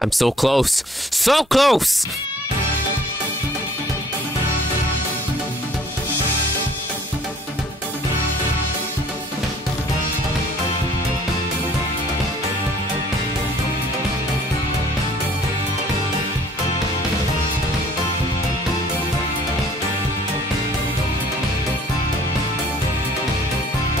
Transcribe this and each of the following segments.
I'm so close. So close!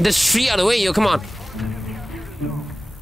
This tree out of the way, yo, come on.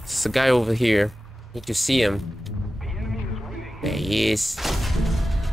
It's the guy over here. Need to see him. There he is.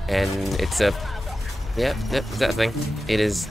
And it's a... Yep, yep, that thing. It is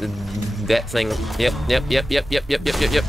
that thing. Yep, yep, yep, yep, yep, yep, yep, yep, yep.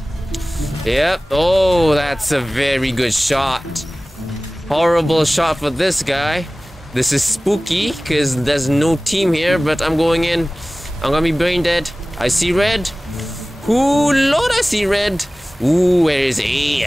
Yep. Oh, that's a very good shot. Horrible shot for this guy. This is spooky, because there's no team here, but I'm going in. I'm gonna be brain dead. I see red. Ooh, Lord, I see red. Ooh, where is he?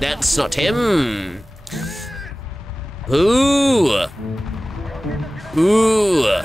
That's not him. Ooh. Ooh.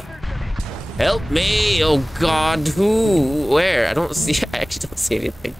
Help me. Oh, God. Who? Where? I don't see. I actually don't see anything.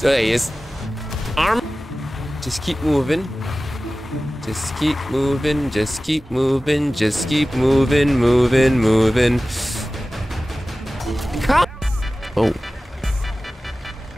There he is. Arm. Just keep moving. Just keep moving, just keep moving, just keep moving, moving, moving. Oh.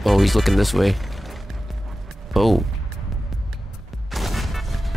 Oh, he's looking this way. Oh.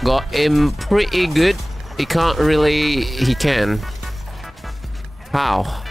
Got him pretty good. He can't really... He can. How?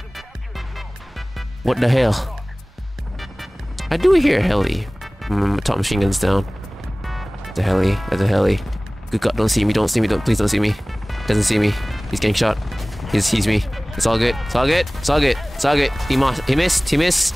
What the hell? I do hear heli. Mm, top machine gun's down. A heli. That's a heli. Good God, don't see me, don't see me, don't please don't see me. Doesn't see me. He's getting shot. He sees me. It's all good. It's all good. It's all good. It's all good. He, he missed. He missed.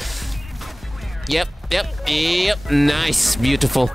Yep. Yep. Yep. Nice. Beautiful.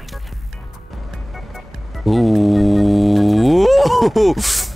Ooh.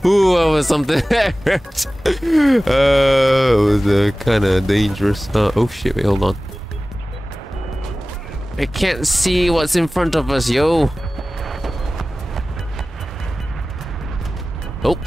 Ooh, that was something that hurt. Uh, it was uh, kind of dangerous. Uh, oh shit, wait, hold on. I can't see what's in front of us, yo. Oh.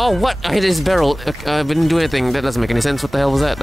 Oh, what? I hit his barrel. Uh, I didn't do anything. That doesn't make any sense. What the hell was that?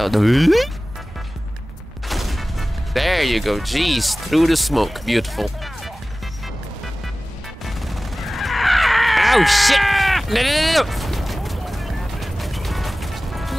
There you go. Jeez, through the smoke. Beautiful. Oh, shit! No, no, no, no!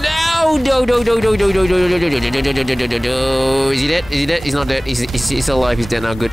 No, no, no, no, no, no, no, no, no, no, no, no, no, no, no. Is he dead? Is he dead? He's not dead. He's, he's, he's alive. He's dead now. Good.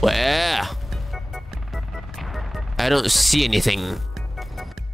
Where? I don't see anything.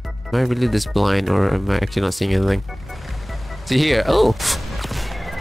Am I really this blind or am I actually not seeing anything? See here. Oh.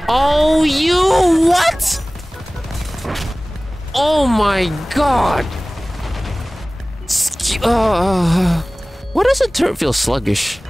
Oh, you what? Oh my god. Uh, why does a turret feel sluggish?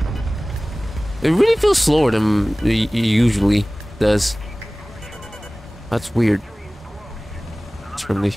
It really feels slower than it usually does. That's weird. It's from the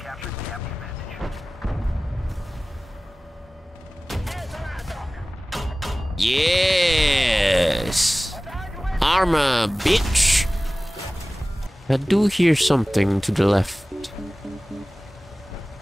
Yes! Armor, bitch! I do hear something to the left.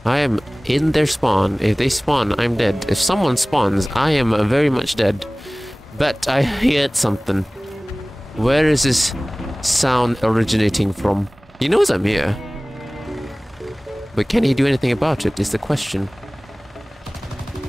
I am in their spawn. If they spawn, I'm dead. If someone spawns, I am very much dead. But I heard something. Where is this sound originating from? He knows I'm here. But can he do anything about it is the question.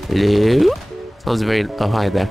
Hello? Sounds very... Oh, hi there.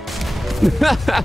Uh,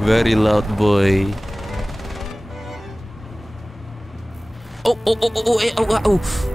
very loud boy. Oh, oh, oh, oh, oh, oh, oh,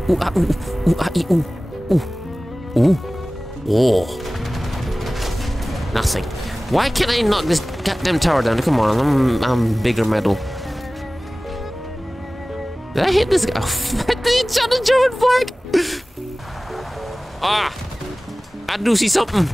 oh, ah, ooh, ooh, ah, ee, ooh, ooh, ooh, oh. Nothing. Why can't I knock this goddamn tower down? Come on, I'm, I'm bigger metal. Did I hit this guy? Oh, did shot the German flag! Ah! I do see something,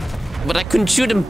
but I couldn't shoot him.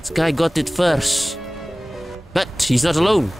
This guy got it first. But he's not alone.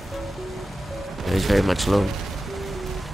He's very much alone.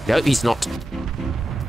No, he's not.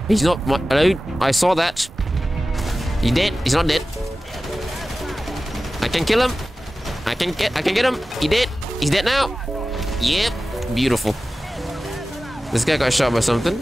He's not alone. I saw that. He dead. He's not dead. I can kill him. I can get. I can get him. He dead. He's dead now. Yep. Beautiful. This guy got shot by something.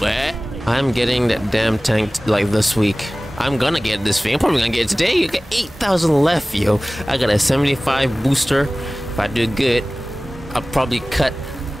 What? I'm getting that damn tank like this week. I'm gonna get this thing. I'm probably gonna get it today. You got 8,000 left, yo. I got a 75 booster. If I do good, I'll probably cut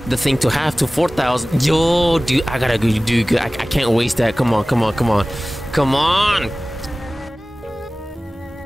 the thing to half to 4,000. Yo, dude, I gotta do good. I, I can't waste that. Come on, come on, come on. Come on.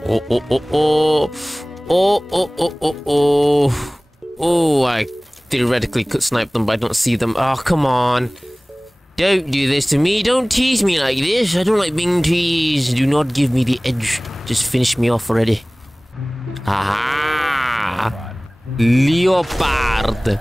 Oh, oh, oh, oh. Oh, oh, oh, oh, oh. Oh, I theoretically could snipe them, but I don't see them. Oh, come on. Don't do this to me. Don't tease me like this. I don't like being teased. Do not give me the edge. Just finish me off already. Aha! Leopard.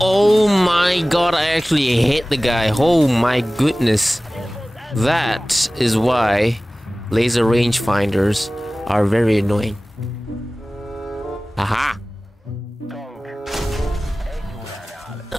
Oh my god, I actually hit the guy. Oh my goodness. That is why laser rangefinders are very annoying. Aha!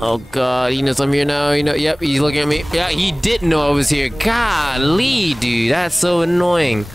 Oh god, he knows I'm here now. You know, yep, he's looking at me. Yeah, he didn't know I was here. Golly, dude, that's so annoying.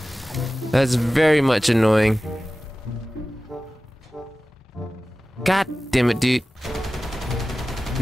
That's very much annoying. God damn it, dude.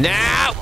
Now!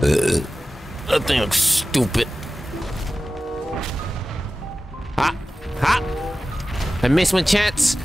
That thing looks stupid. Ha! Ha! I missed my chance.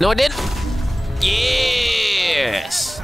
No, I didn't. Yes!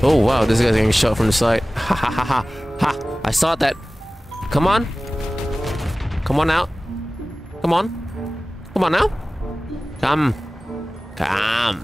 Oh, wow, this guy's getting shot from the side. Ha ha ha ha. Ha! I saw that. Come on. Come on out. Come on. Come on now. Come. Come.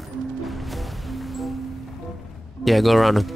Yeah, go around him.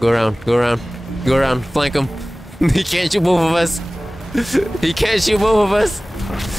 Go around, go around, go around, flank him. he can't shoot both of us. he can't shoot both of us.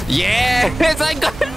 Yes, I got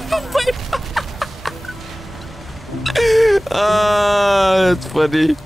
ah, that's funny.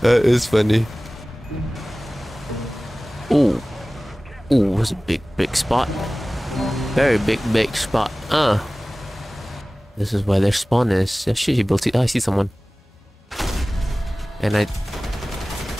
That is funny. Ooh. Ooh, was a big, big spot. Very big, big spot. Uh. This is where their spawn is. Yeah, shit, he built it. Oh, I see someone. And I...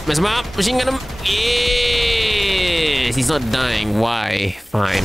Mess him up! Machine gun him! Yes! He's not dying. Why? Fine.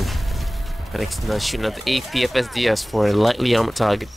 But not shooting at the APFSDS for a lightly armored target.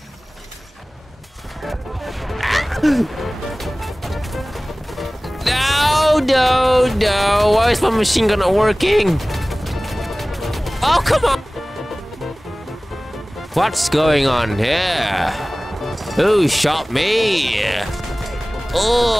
No, no, no. Why is my machine gun not working? Oh, come on. What's going on here? Who shot me? Oh!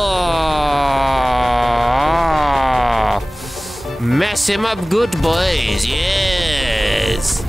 Mess him up good, boys. Yes.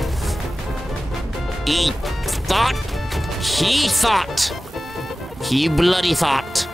He thought. He thought. He bloody thought.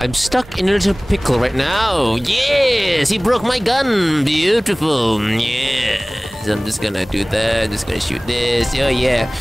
I'm stuck in a little pickle right now. Yes, he broke my gun. Beautiful. Yes, I'm just gonna do that. I'm just gonna shoot this. Oh yeah.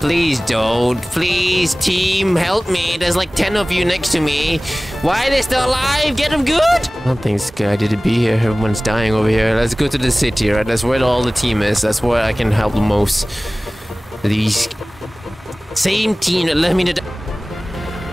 Please don't. Please, team, help me. There's like 10 of you next to me. Why are they still alive? Get them good? It's good to be here. Everyone's dying over here. Let's go to the city, right? That's where all the team is. That's where I can help the most. These same team let me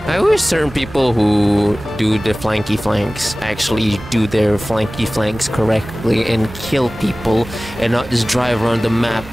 I wish certain people who do the flanky flanks actually do their flanky flanks correctly and kill people and not just drive around the map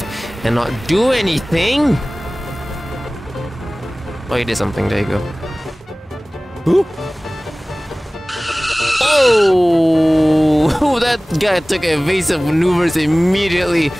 and not do anything. Oh, he did something. There you go. Ooh. Oh! that guy took evasive maneuvers immediately. uh,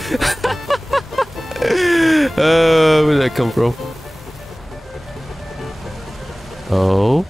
where did that come from? Oh.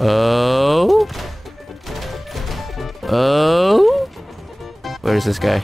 Oh. Oh. Where is this guy?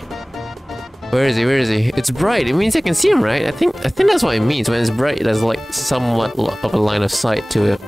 Where is he? Where is he? It's bright. It means I can see him, right? I think I think that's what it means. When it's bright, there's like somewhat of a line of sight to it.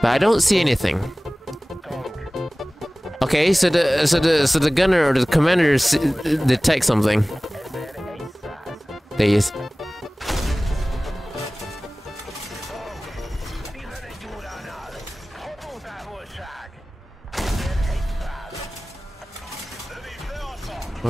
But I don't see anything. Okay, so the so the so the gunner or the commander detects something. There he is.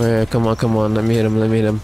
Oh, yeah, come on, come on. Let me hit him, let me hit him.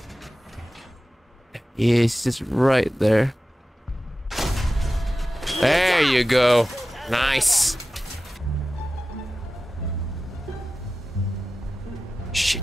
Yeah, he's just right there. There you go. Nice. Shit.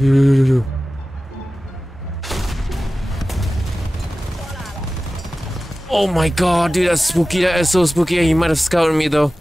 Ooh. Oh my god, dude, that's spooky. That is so spooky. He might have scouted me though.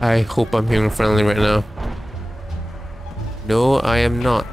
I hope I'm hearing friendly right now. No, I am not.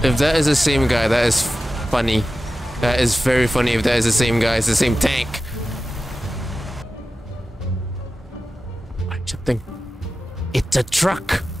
If that is the same guy, that is funny. That is very funny if that is the same guy. It's the same tank. Something. It's a truck.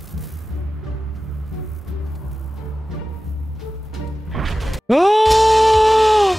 Oh!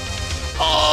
Oh!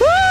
Oh!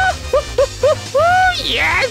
yes!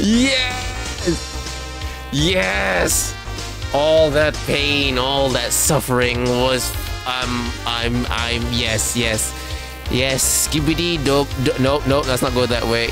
Yes! Yes! All that pain, all that suffering was um I'm I'm yes, yes. Yes, skibidi dope. Do, no, no, let's not go that way.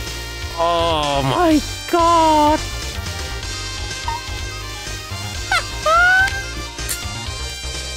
Oh my god!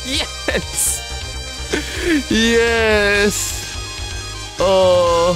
yes! Yes! Oh!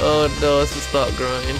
Oh no, it's stop growing.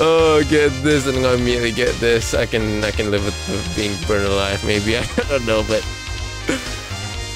oh, get this, and I'm gonna immediately get this. I can, I can live with, with being burned alive. Maybe I don't know, but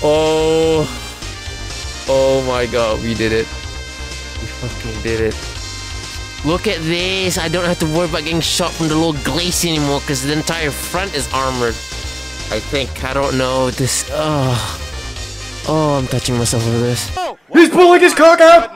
oh, oh my God, we did it. We fucking did it. Look at this. I don't have to worry about getting shot from the little glacier anymore because the entire front is armored. I think. I don't know. This. Oh. Oh, I'm touching myself over this. He's pulling his cock out!